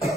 Good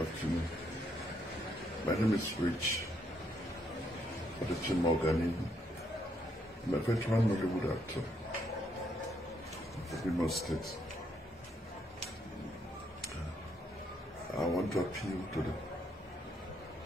afternoon. My name is Rich Odechimogani. I'm a veteran Nollywood actor from Imo State. I want to appeal to the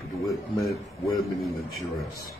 to the well- well-meaning Nigerians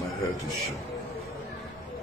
my heritage show.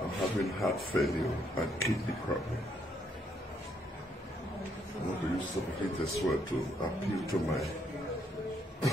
I'm having heart failure and kidney problem. I want to use opportunity as well to appeal to my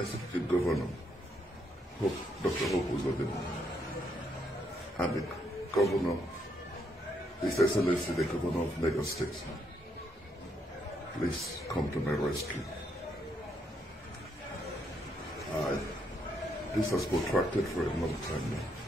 executive governor, Hope, Dr. Hope Uzodinma, and the governor, His Excellency, the governor of Lagos State. Please come to my rescue. This has protracted for a long time now.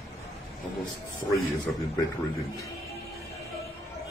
Almost three years I've been bedridden,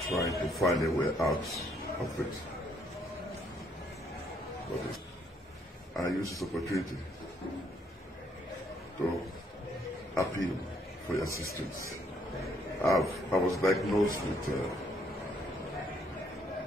trying to find a way out of it. But I use this opportunity to appeal for your assistance. I've, I was diagnosed with uh,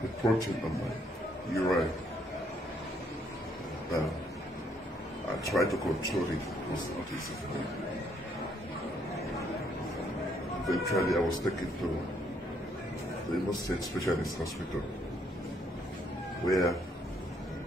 a protein on my urine. Uh, I tried to control it. It was not easy for me. Eventually, I was taken to the State Specialist Hospital, where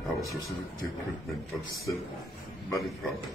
I was receiving treatment for the same money problem.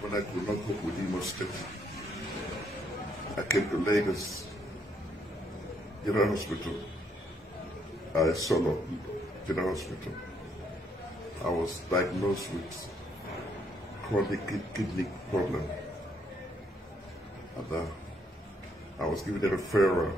When I could not cope with Imo State, I came to Lagos General Hospital, uh, Isolo General Hospital. I was diagnosed with chronic kidney problem. And I was given a referral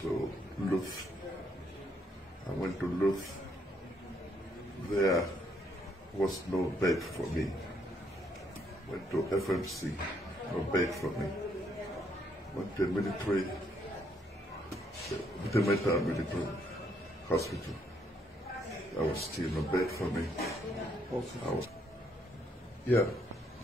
to Luth. I went to Luth. There was no bed for me. Went to FMC, no bed for me. Went to military, the mental military hospital. I was still no bed for me. I was, yeah,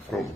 from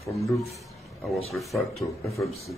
from Luth, I was referred to FMC,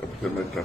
Ebute-Metta.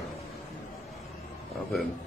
And then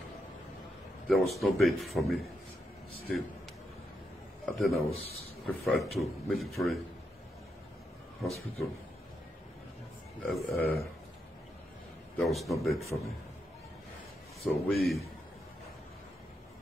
there was no bed for me still. And then I was referred to military hospital. Uh, uh, there was no bed for me. So we,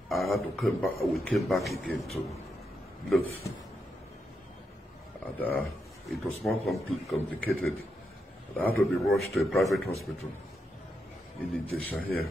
I had to come back, we came back again to Luth. And uh, it was more compl- complicated. I had to be rushed to a private hospital in Ijesha here.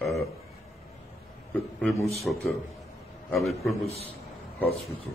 Uh, Primus Hotel. I mean Primus Hospital.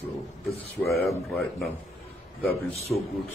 So this is where I am right now. They've been so good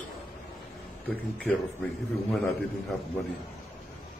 taking care of me, even when I didn't have money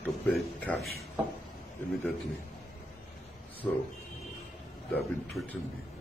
to pay cash immediately. So they've been treating me.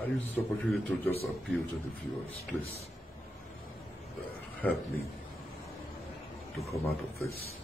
I use this opportunity to just appeal to the viewers, please uh, help me to come out of this.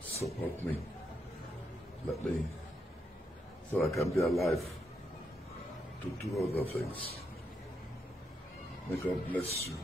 Support me. Let me, so I can be alive to do other things. May God bless you.